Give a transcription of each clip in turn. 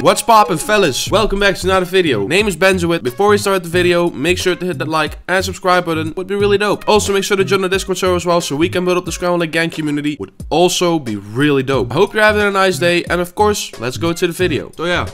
What's poppin' fellas? Welcome back to another video. Name is Benzowit. Before we start the video, make sure to hit that like and subscribe button. Would be really dope. Also, make sure to join the Discord server as well so we can build up the Scramble Gang community. Would also be really dope. I hope you're having a nice day. And of course, let's go to the video. So yeah.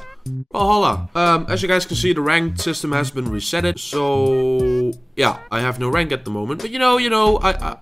Oh, hola. Um, as you guys can see, the rank system has been resetted. So, yeah, I have no rank at the moment. But you know, you know, I, I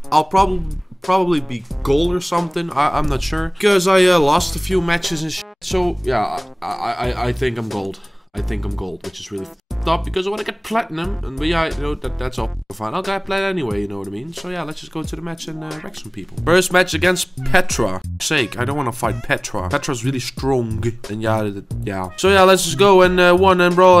I'll probably probably be gold or something. I, am not sure. Because I uh, lost a few matches and shit. So, yeah, I, I, I think I'm gold. I think I'm gold, which is really up because I want to get platinum. And but yeah, you know, that, that's all fine. I'll get platinum anyway, you know what I mean? So yeah, let's just go to the match and uh, wreck some people. First match against Petra. For Sake, I don't want to fight Petra. Petra's really strong. And yeah, yeah. So yeah, let's just go and uh, one and brawl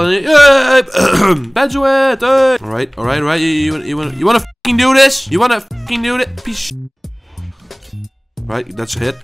and yeah, Benzowit. All right, all right, all right. You, you, you want you want to do this? You want to do it? Piece. Right, that's a hit.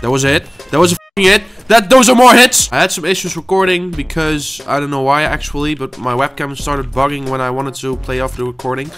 That was a hit. That was a hit. That those are more hits. I had some issues recording because I don't know why actually, but my webcam started bugging when I wanted to play off the recording.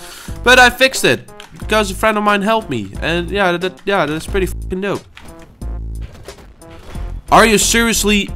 But I fixed it because a friend of mine helped me, and yeah, that yeah, that's pretty dope. Are you seriously?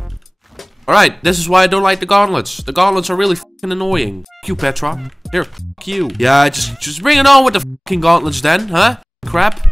All right, this is why I don't like the gauntlets. The gauntlets are really annoying. F you, Petra. Here, you. Yeah, just just bring it on with the fucking gauntlets then, huh? Crap.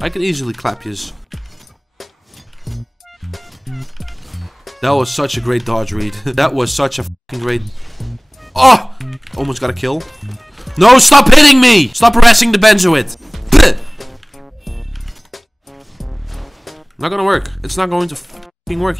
I can easily clap yous. That was such a great dodge read. that was such a great... Oh! Almost got a kill. No, stop hitting me! Stop harassing the Benzowit. Not gonna work. It's not going to fucking work,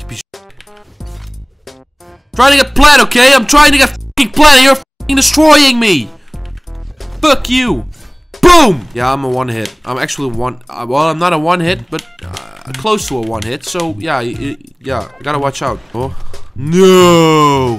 Trying to get plat, okay? I'm trying to get fucking plat and you're fucking destroying me! Fuck you! Boom! Yeah, I'm a one hit. I'm actually one. Uh, well, I'm not a one hit, but uh, close to a one hit. So yeah, yeah, gotta watch out. Oh no!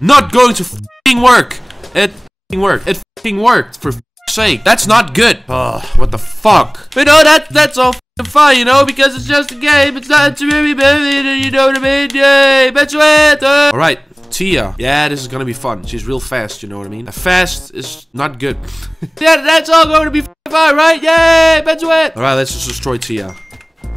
Not going to fucking work. It fucking worked. It fucking worked for sake. That's not good. Oh, what the fuck? But no, that that's all fine, you know, because it's just a game. It's not to me, baby. You know what I mean? Yay! Betcha! All right. Tia. Yeah, this is gonna be fun. She's real fast, you know what I mean? Fast is not good. yeah, that's all going to be fine, right? Yay! Benzowit! Alright, let's just destroy Tia.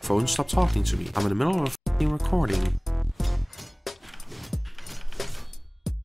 Phone, stop talking to me. I'm in the middle of a recording.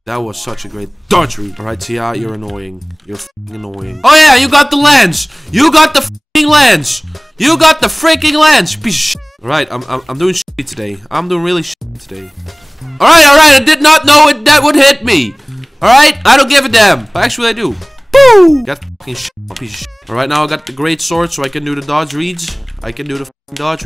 That was such a great dodge read. Alright, Tia, you're annoying. You're annoying. Oh yeah, you got the lance! You got the lance! You got the freaking lance! Piece of Alright, I'm, I'm, I'm doing today. I'm doing really today. Alright, alright, I did not know it that would hit me. Alright, I don't give a damn. Actually, I do. Boo! Got fucking shit, piece of shit. Alright, now I got the great sword so I can do the dodge reads. I can do the dodge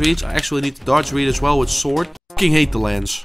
reads. I actually need the dodge read as well with sword. Fucking hate the lance.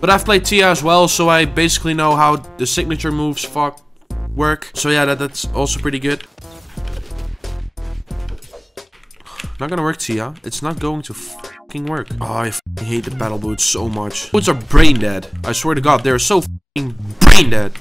But I've played Tia as well, so I basically know how the signature moves fuck work. So yeah, that, that's also pretty good. Not gonna work, Tia. It's not going to fucking work. Oh, I hate the battle boots so much. Boots are brain dead. I swear to god, they're so fucking brain dead.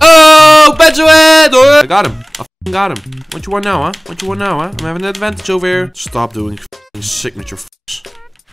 Oh, Benzowit! Oh, I got him. I got him. What you want now, huh? What you want now, huh? I'm having an advantage over here. Stop doing signature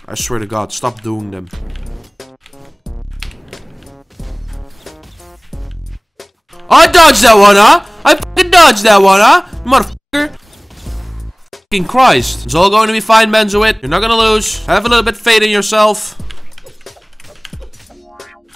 I swear to god, stop doing them. I dodged that one, huh? Dodged that one, huh? Motherfucker. Fucking Christ. It's all going to be fine, Benzowit. You're not gonna lose. Have a little bit faith in yourself.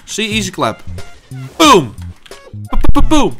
See, easy clap. Boom. Boom.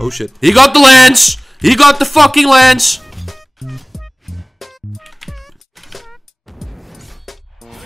Oh shit. He got the lance! He got the fucking lance!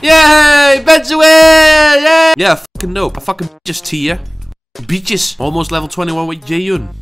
Yay! Benzowit! Yay! Yeah, fucking nope. I fucking just Tia. Beaches. Almost level 21 with Jaeyun.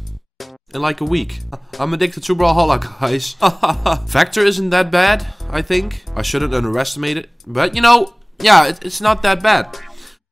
In like a week. I'm addicted to Brawlhalla, guys. Vector isn't that bad, I think. I shouldn't underestimate it. But, you know, yeah, it, it's not that bad.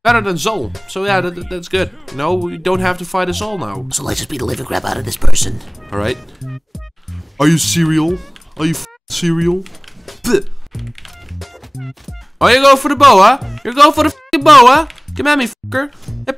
Better than Xull. So yeah, that, that's good. You know, we don't have to fight a Xull now. So let's just beat the living crap out of this person. Alright. Are you cereal? Are you cereal? Oh, you're going for the boa? You're going for the boa? Come at me, fucker. Eh,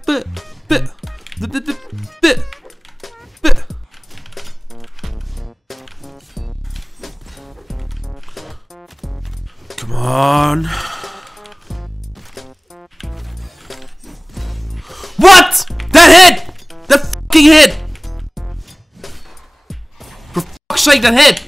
Come on. What? That hit! That fucking hit! For fuck's sake, that hit!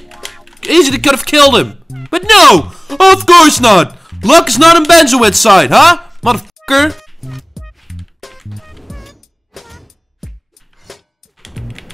Easily could have killed him. But no! Of course not! Luck is not on Benzowit's side, huh? Motherfucker!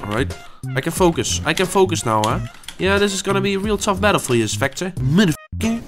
Alright. I can focus. I can focus now, huh? Yeah, this is gonna be a real tough battle for you, Spectre. Motherfucker.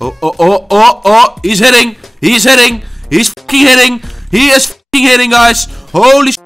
Oh, oh, oh, oh, oh! He's hitting! He's hitting! He's fucking hitting! He is fucking hitting, guys! Holy shit!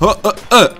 Uh, uh, uh.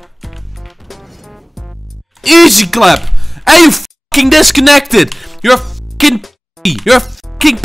Easy clap! Are you fucking disconnected? You're a fucking You're a fucking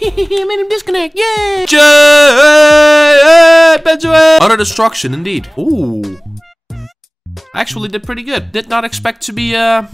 made him disconnect, yay! Utter destruction, indeed. Ooh. Actually did pretty good. Did not expect to be, uh,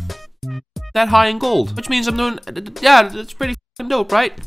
that high in gold. Which means I'm doing, yeah, that's pretty fucking dope, right?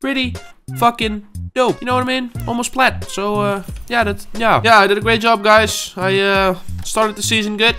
Pretty fucking dope. You know what I mean? Almost plat. So, uh, yeah, that's, yeah. Yeah, I did a great job, guys. I, uh, started the season good.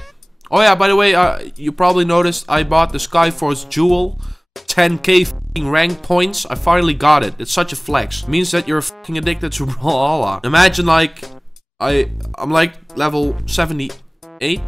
Oh yeah, by the way, uh, you probably noticed I bought the Skyforce Jewel. 10k rank points. I finally got it. It's such a flex. It means that you're fucking addicted to Brawlhalla. Imagine like, I, I'm like level 78?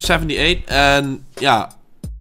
78 and yeah,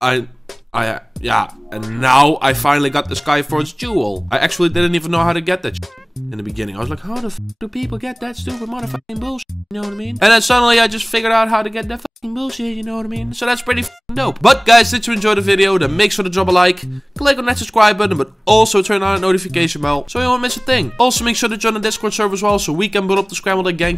I, I, yeah, and now I finally got the Skyforce Jewel. I actually didn't even know how to get that in the beginning. I was like, how the do people get that stupid motherfucking bullshit? You know what I mean? And then suddenly I just figured out how to get that fucking bullshit, you know what I mean? So that's pretty dope. But guys, did you enjoy the video? Then make sure to drop a like, click on that subscribe button, but also turn on the notification bell so you won't miss a thing. Also make sure to join the Discord server as well so we can build up the Scrambled Egg gang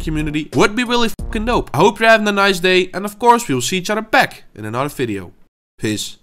community. Would be really fucking dope. I hope you're having a nice day, and of course we will see each other back in another video. Peace.